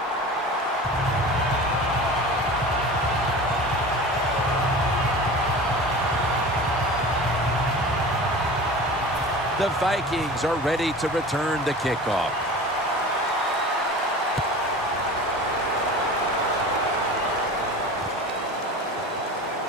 Vikings are ready to return the kickoff.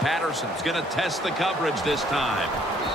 Patterson's going to test the coverage this time.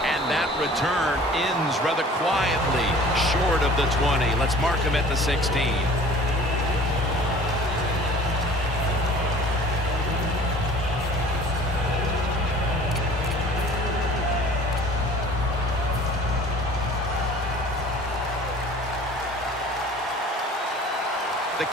And that return ends rather quietly short of the 20. Let's mark him at the 16.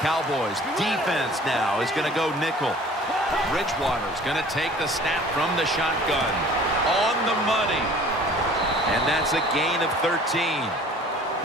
Cowboys defense now is going to go nickel. Bridgewater's going to take the snap from the shotgun. On the money. And that's a gain of 13.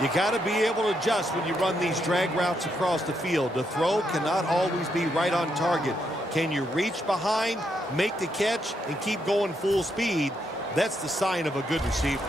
You got to be able to adjust when you run these drag routes across the field. The throw cannot always be right on target. Can you reach behind, make the catch, and keep going full speed? That's the sign of a good receiver.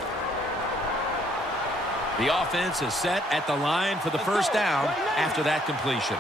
The offense is set at the line for the first down after that completion.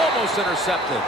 Almost intercepted.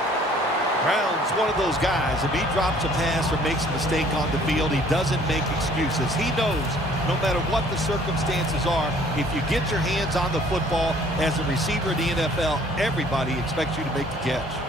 Brown's one of those guys. If he drops a pass or makes a mistake on the field, he doesn't make excuses. He knows no matter what the circumstances are, if you get your hands on the football as a receiver in the NFL, everybody expects you to make the catch.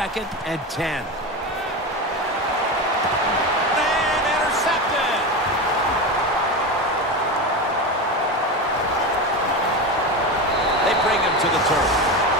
Second and 10. And intercepted. They bring him to the turf.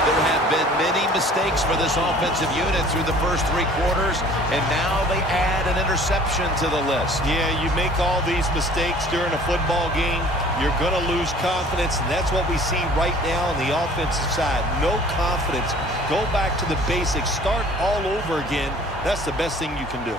There have been many mistakes for this offensive unit through the first three quarters, and now they add an interception to the list. Yeah, you make all these mistakes during a football game, you're going to lose confidence, and that's what we see right now on the offensive side. No confidence. Go back to the basics. Start all over again. That's the best thing you can do.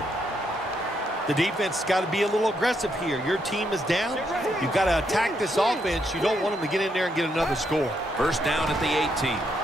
The defense has got to be a little aggressive here. Your team is down. You've got to attack this offense. You don't want them to get in there and get another score. First down at the 18.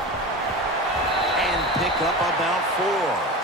Up about four.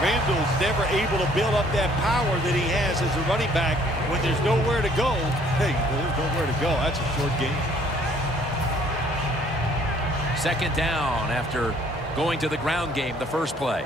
Randle's never able to build up that power that he has as a running back when there's nowhere to go. Hey, there's nowhere to go. That's a short game. Second down after going to the ground game the first play.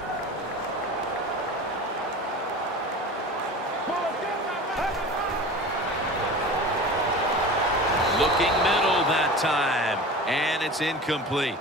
Looking middle that time, and it's incomplete.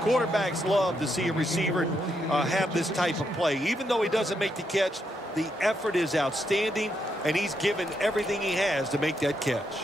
Quarterbacks love to see a receiver uh, have this type of play. Even though he doesn't make the catch, the effort is outstanding, and he's given everything he has to make that catch.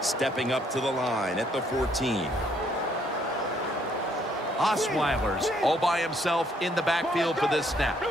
Stepping up to the line at the 14. Osweiler's all by himself in the backfield for this snap.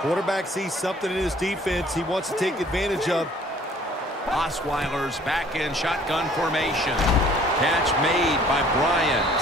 Quarterback sees something in his defense he wants to take advantage of. Osweiler's back in shotgun formation. Catch made by Bryant.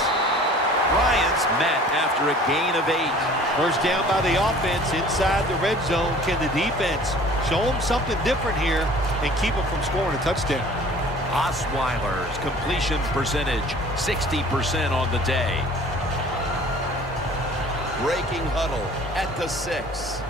Bryant's met after a gain of eight. First down by the offense inside the red zone. Can the defense show them something different here and keep them from scoring a touchdown? Osweiler's completion percentage 60% on the day. Breaking huddle at the six.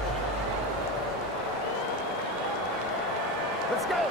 Let's go.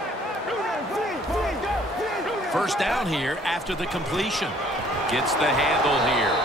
First down here after the completion. Gets the handle here.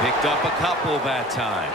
Picked up a couple that time.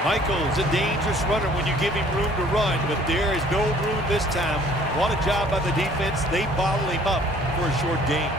Michael's a dangerous runner when you give him room to run, but there is no room this time. What a job by the defense. They bottle him up for a short game.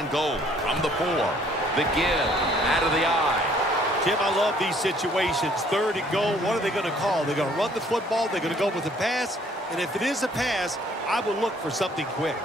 And goal from the four. The give out of the eye. Jim, I love these situations. Third and goal, what are they going to call? They're going to run the football, they're going to go with a pass, and if it is a pass, I will look for something quick.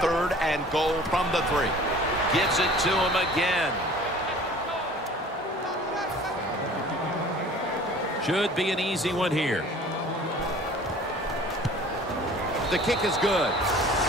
Third and goal from the three. Gives it to him again. Should be an easy one here. The kick is good.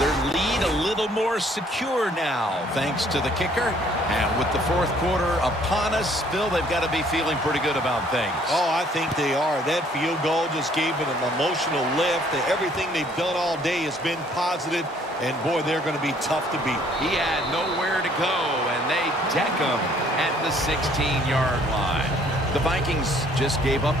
Their lead a little more secure now, thanks to the kicker. And with the fourth quarter upon us, Phil, they've got to be feeling pretty good about things. Oh, I think they are. That field goal just gave it an emotional lift. Everything they've done all day has been positive, and boy, they're going to be tough to beat. He had nowhere to go, and they deck him at the 16-yard line. The Vikings just gave up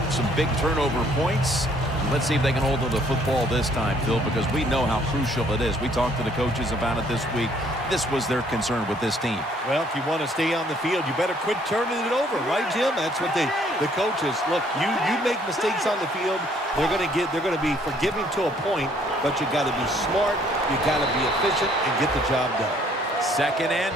some big turnover points. Let's see if they can hold on to the football this time, Phil, because we know how crucial it is. We talked to the coaches about it this week. This was their concern with this team. Well, if you want to stay on the field, you better quit turning it over, right, Jim? That's what they, the coaches, look, you you make mistakes on the field, they're going to get, they're going to be forgiving to a point, but you got to be smart, you got to be efficient, and get the job done. Second and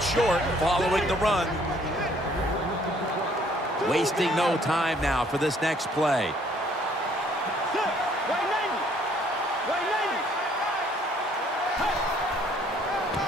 short following the run. Wasting no time now for this next play.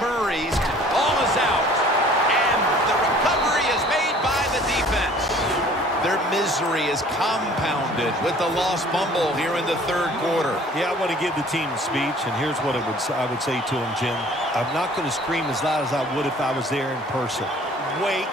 Murray's ball is out, and the recovery is made by the defense. Their misery is compounded with the lost fumble here in the third quarter. Yeah, I want to give the team a speech, and here's what I would, I would say to them, Jim. I'm not going to scream as loud as I would if I was there in person. Wake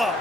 up.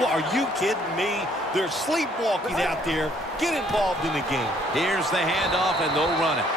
Well, are you kidding me? They're sleepwalking out there. Get involved in the game. Here's the handoff, and they'll run it.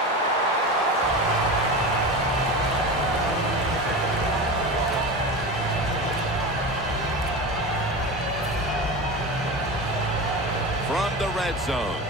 The red zone.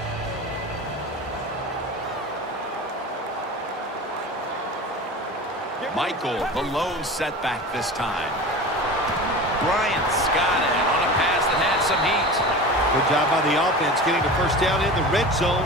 Michael, the lone setback this time. Bryant's got it on a pass that had some heat. Good job by the offense getting the first down in the red zone.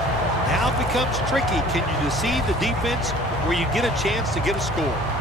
Now it becomes tricky. Can you deceive the defense where you get a chance to get a score?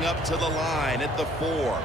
Coming up to the line at the four.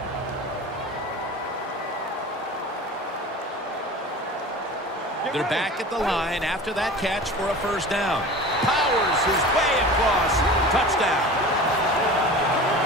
They're back at the line after that catch for a first down. Powers his way across. Touchdown.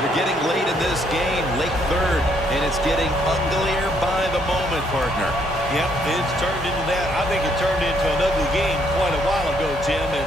You're getting late in this game, late third, and it's getting uglier by the moment, partner. Yep, it's turned into that. I think it turned into an ugly game quite a while ago, Tim, and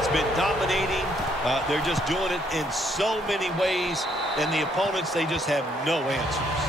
it's been dominating. Uh, they're just doing it in so many ways, and the opponents, they just have no answers.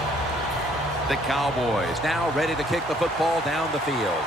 The Cowboys now ready to kick the football down the field.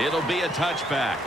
It'll be a touchback.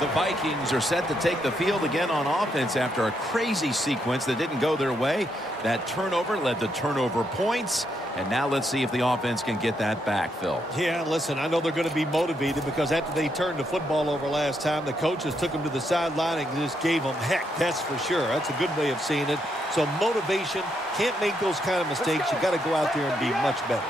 The Vikings are set to take the field again on offense after a crazy sequence that didn't go their way. That turnover led to turnover points. And now let's see if the offense can get that back, Phil. Yeah, listen, I know they're going to be motivated because after they turned the football over last time, the coaches took them to the sideline and just gave them heck, that's for sure. That's a good way of seeing it. So motivation, can't make those kind of mistakes. you got to go out there and be much better.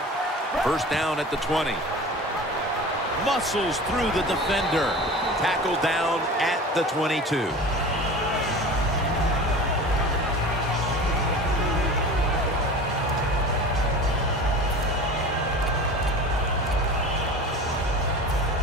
First down at the 20. Muscles through the defender. Tackled down at the 22.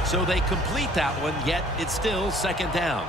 So they complete that one, yet it's still second down.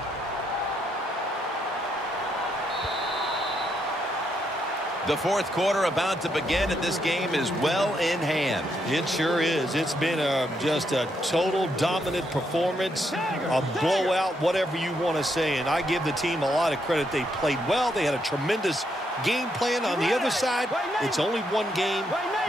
The fourth quarter about to begin, and this game is well in hand. It sure is. It's been a, just a total dominant performance, a blowout, whatever you want to say. And I give the team a lot of credit. They played well. They had a tremendous game plan. On the other side, it's only one game.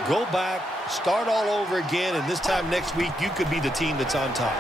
Go back, start all over again, and this time next week, you could be the team that's on top.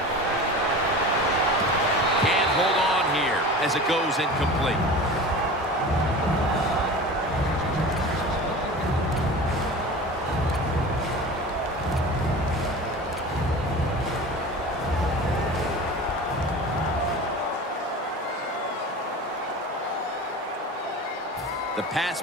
Can't hold on here as it goes incomplete.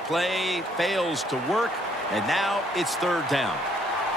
Play fails to work, and now it's third down.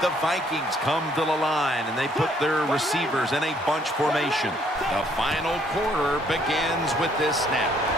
The Vikings come to the line, and they put their receivers in a bunch formation. The final quarter begins with this snap.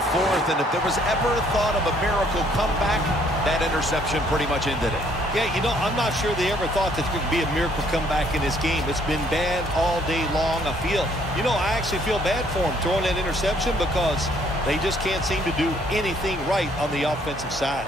The fourth, and if there was ever a thought of a miracle comeback, that interception pretty much ended it. Yeah, you know, I'm not sure they ever thought there's going to be a miracle comeback in this game. It's been bad all day long. I feel, you know, I actually feel bad for them throwing that interception because they just can't seem to do anything right on the offensive side.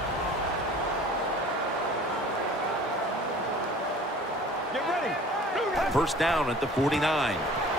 Get ready. First down at the 49.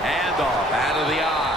Handoff out of the eye.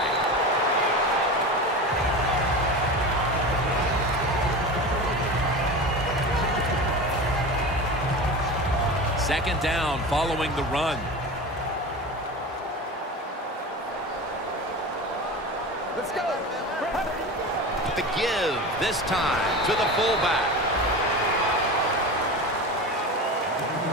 Second down following the run. Let's go. The give this time to the fullback.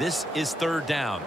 This is third down.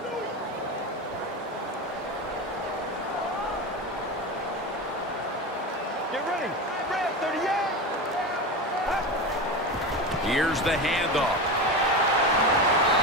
Get ready. Red 38. Here's the handoff.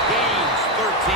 Gains 13.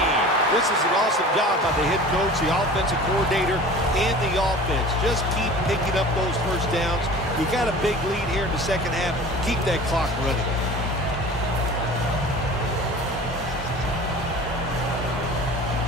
This is an awesome job by the head coach, the offensive coordinator, and the offense. Just keep picking up those first downs. You got a big lead here in the second half. Keep that clock running.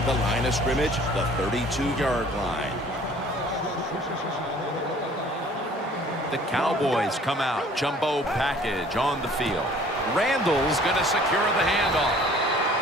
The line of scrimmage, the 32-yard line. The Cowboys come out, jumbo package on the field. Randle's going to secure the handoff.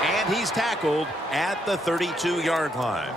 And he's tackled at the 32-yard line.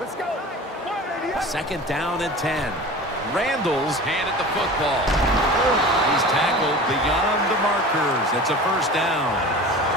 Let's go. Second down and 10. Randle's handed the football. He's tackled beyond the markers. It's a first down.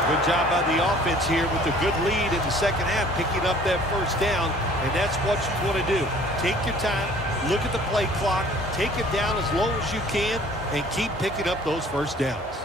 Good job by the offense here with a good lead in the second half, picking up that first down, and that's what you want to do. Take your time, look at the play clock, take it down as low as you can, and keep picking up those first downs.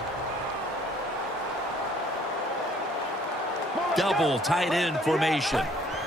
Double tight end formation.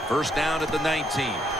First down at the 19.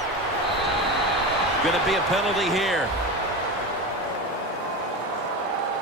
Going to be a penalty here.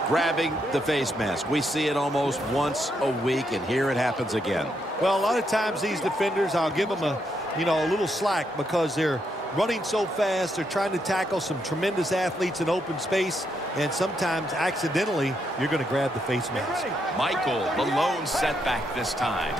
Grabbing the face mask. We see it almost once a week, and here it happens again. Well, a lot of times these defenders, I'll give them a, you know, a little slack because they're running so fast. They're trying to tackle some tremendous athletes in open space, and sometimes accidentally you're going to grab the face mask. Michael, the lone setback this time.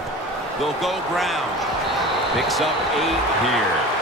They'll go ground. Picks up eight here.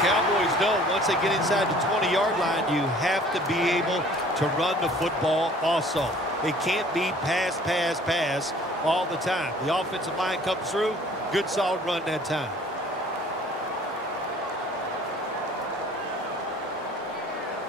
The Cowboys know once they get inside the 20-yard line, you have to be able to run the football also. It can't be pass, pass, pass all the time. The offensive line comes through, good solid run that time.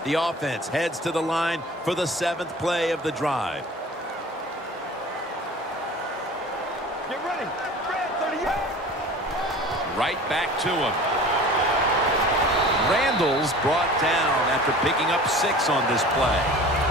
The offense heads to the line for the seventh play of the drive. Get ready. Red 38. Right back to him. Randle's brought down after picking up six on this play.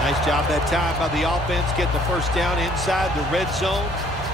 Nice job that time by the offense getting the first down inside the red zone.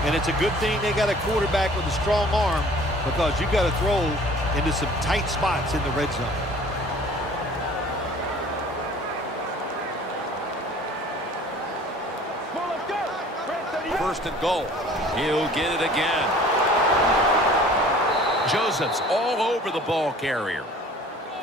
And it's a good thing they got a quarterback with a strong arm because you've got to throw into some tight spots in the red zone. Come on, let's go. Red 38. First and goal. He'll get it again. Joseph's all over the ball carrier.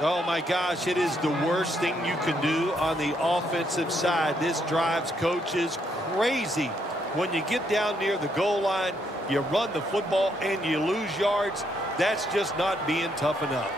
Oh my gosh, it is the worst thing you can do on the offensive side. This drives coaches crazy. When you get down near the goal line, you run the football and you lose yards. That's just not being tough enough.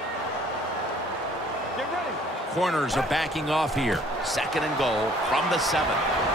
Corners are backing off here. Second and goal from the seven.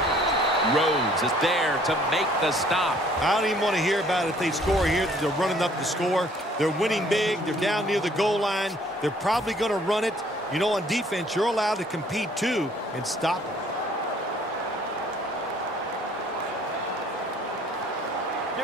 Rhodes is there to make the stop. I don't even want to hear about it if they score here. They're running up the score. They're winning big. They're down near the goal line. They're probably going to run it. You know, on defense, you're allowed to compete too and stop them.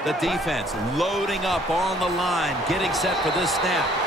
The defense loading up on the line, getting set for this snap.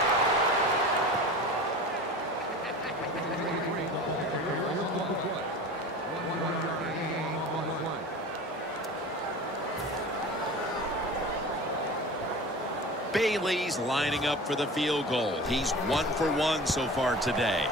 Lining up for the field goal. He's one for one so far today.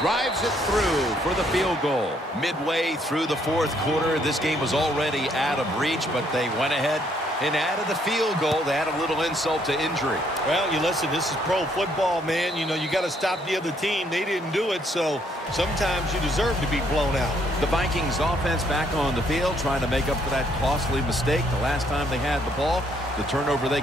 Drives it through for the field goal. Midway through the fourth quarter, this game was already out of reach, but they went ahead and added the field goal to add a little insult to injury. Well, you listen, this is pro football, man. You know, you got to stop the other team. They didn't do it, so sometimes you deserve to be blown out. The Vikings offense back on the field trying to make up for that costly mistake the last time they had the ball. The turnover they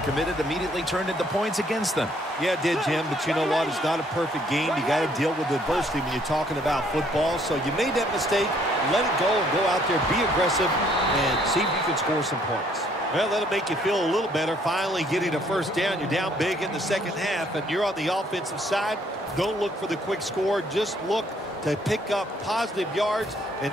committed immediately turned into points against them. Yeah, it did, Jim, but you know what? It's not a perfect game. You got to deal with adversity when you're talking about football. So you made that mistake. Let it go and go out there, be aggressive, and see if you can score some points. Well, that'll make you feel a little better. Finally getting a first down. You're down big in the second half, and you're on the offensive side. Don't look for the quick score. Just look to pick up positive yards and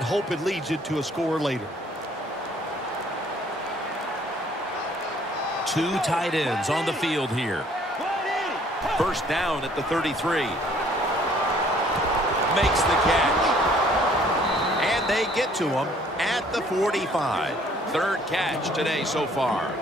hope it leads you to a score later. Two tight ends on the field here. First down at the 33. Makes the catch. And they get to him at the 45. Third catch today so far.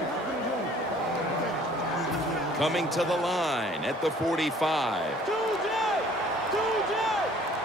Coming to the line at the 45.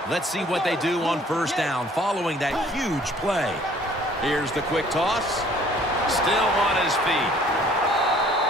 Let's see what they do on first down following that huge play. Here's the quick toss. Still on his feet.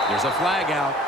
There's a flag out.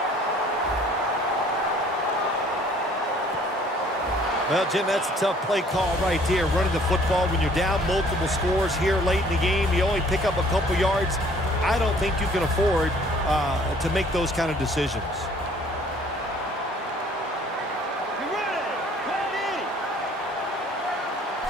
Well, Jim, that's a tough play call right there. Running the football when you're down multiple scores here late in the game. You only pick up a couple yards. I don't think you can afford uh, to make those kind of decisions.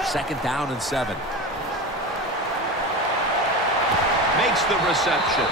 Second down and seven. Makes the reception.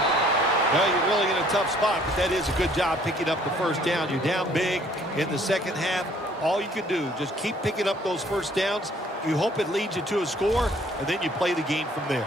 Well, you're really in a tough spot, but that is a good job picking up the first down. You're down big in the second half. All you can do, just keep picking up those first downs. You hope it leads you to a score, and then you play the game from there.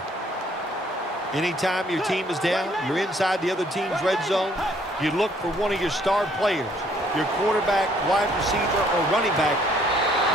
Anytime your team is down, you're inside the other team's red zone, you look for one of your star players, your quarterback, wide receiver, or running back,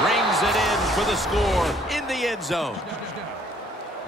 Rings it in for the score in the end zone.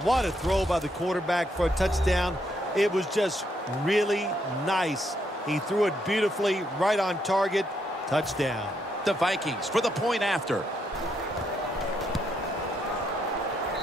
What a throw by the quarterback for a touchdown. It was just really nice. He threw it beautifully, right on target. Touchdown. The Vikings for the point after.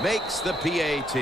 Makes the PAT.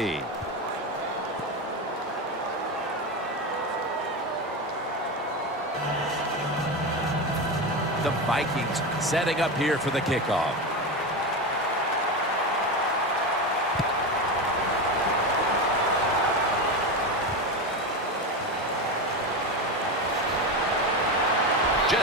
The Vikings setting up here for the kickoff.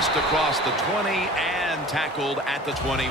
Across the 20 and tackled at the 21.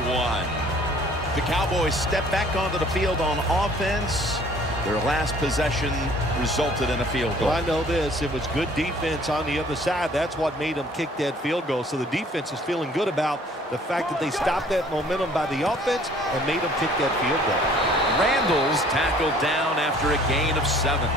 The Cowboys step back onto the field on offense. Their last possession resulted in a field goal. Well, I know this. It was good defense on the other side. That's what made them kick that field goal. So the defense is feeling good about the fact that they stopped that momentum by the offense and made them kick that field goal. Randle's tackled down after a gain of seven.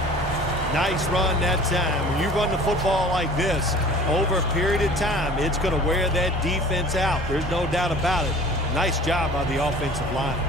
Nice run that time. When you run the football like this over a period of time, it's going to wear that defense out. There's no doubt about it. Nice job by the offensive line.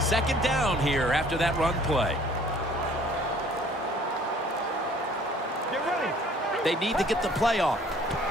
Second down here after that run play. Get ready. They need to get the play off.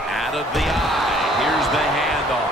Out of the eye. Here's the handoff.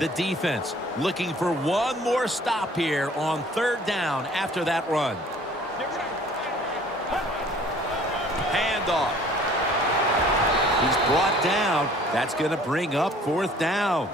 The defense looking for one more stop here on third down after that run. Handoff. He's brought down. That's going to bring up fourth down.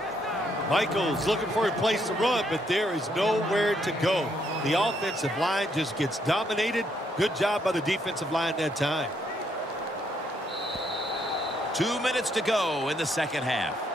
Michael's looking for a place to run, but there is nowhere to go. The offensive line just gets dominated. Good job by the defensive line that time. Two minutes to go in the second half.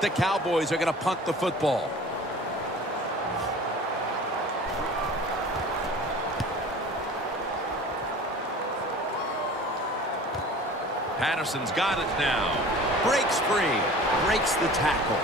The Cowboys are going to punt the football. Patterson's got it now. Breaks free. Breaks the tackle.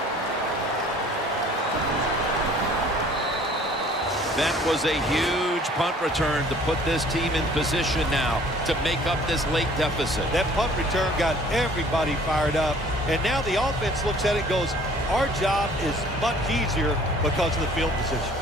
That was a huge punt return to put this team in position now to make up this late deficit. That punt return got everybody fired up. And now the offense looks at it and goes, our job is much easier because of the field position.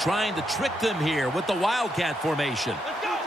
Trying to trick them here with the Wildcat formation. Let's go. Red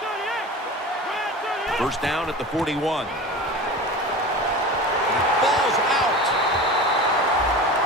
38. Red 38. First down at the 41. Ball's out.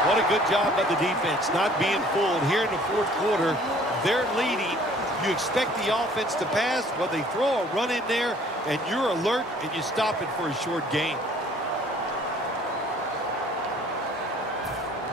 What a good job by the defense, not being fooled. Here in the fourth quarter, they're leading. You expect the offense to pass, but they throw a run in there, and you're alert, and you stop it for a short gain.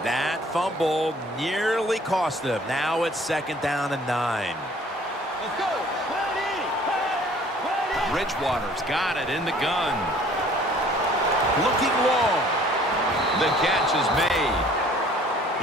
That fumble nearly cost them. Now it's second down and nine. Let's go. Red 80. Red 80. Bridgewater's got it in the gun. Looking long. The catch is made.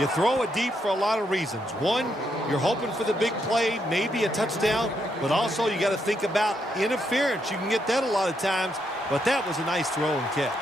You throw it deep for a lot of reasons. One, you're hoping for the big play, maybe a touchdown, but also you got to think about interference. You can get that a lot of times, but that was a nice throw and catch.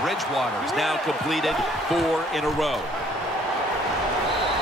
Bridgewater's now completed four in a row.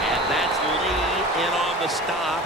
And that's Lee in on the stop.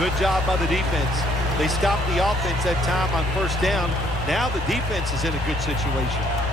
Good job by the defense. They stopped the offense that time on first down. Now the defense is in a good situation.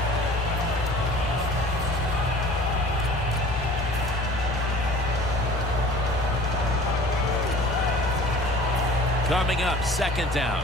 Coming up, second down.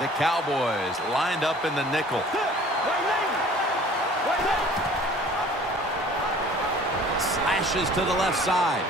The Cowboys lined up in the nickel. White lady. White lady. Slashes to the left side.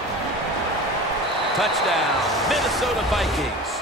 Touchdown, Minnesota Vikings.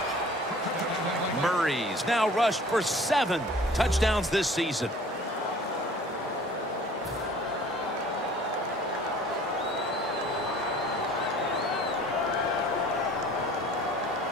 Murray's now rushed for seven touchdowns this season.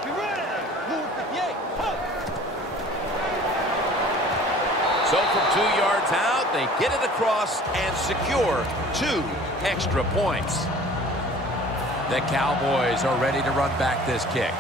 Get ready. Move 58. Huh. So from two yards out, they get it across and secure two extra points. The Cowboys are ready to run back this kick.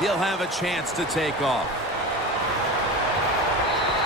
He'll have a chance to take off.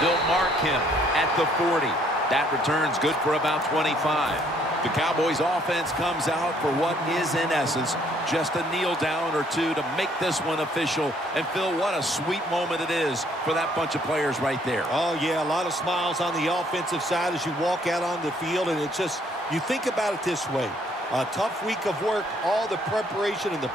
They'll mark him at the 40. That returns good for about 25. The Cowboys offense comes out for what is in essence just a kneel down or two to make this one official. And Phil, what a sweet moment it is for that bunch of players right there. Oh, yeah, a lot of smiles on the offensive side as you walk out on the field. And it's just, you think about it this way. A tough week of work, all the preparation and the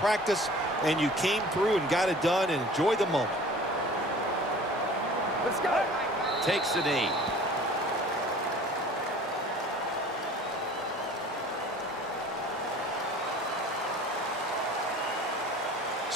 practice, and you came through and got it done and enjoy the moment. Let's go. Takes the knee.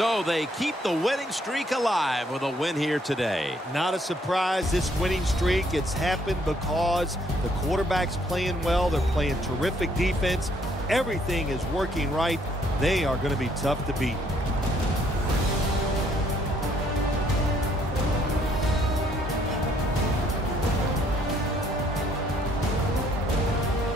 So they keep the winning streak alive with a win here today. Not a surprise, this winning streak, it's happened because the quarterback's playing well. They're playing terrific defense. Everything is working right. They are going to be tough to beat.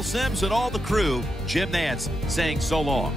Phil Simms and all the crew, Jim Nantz saying so long.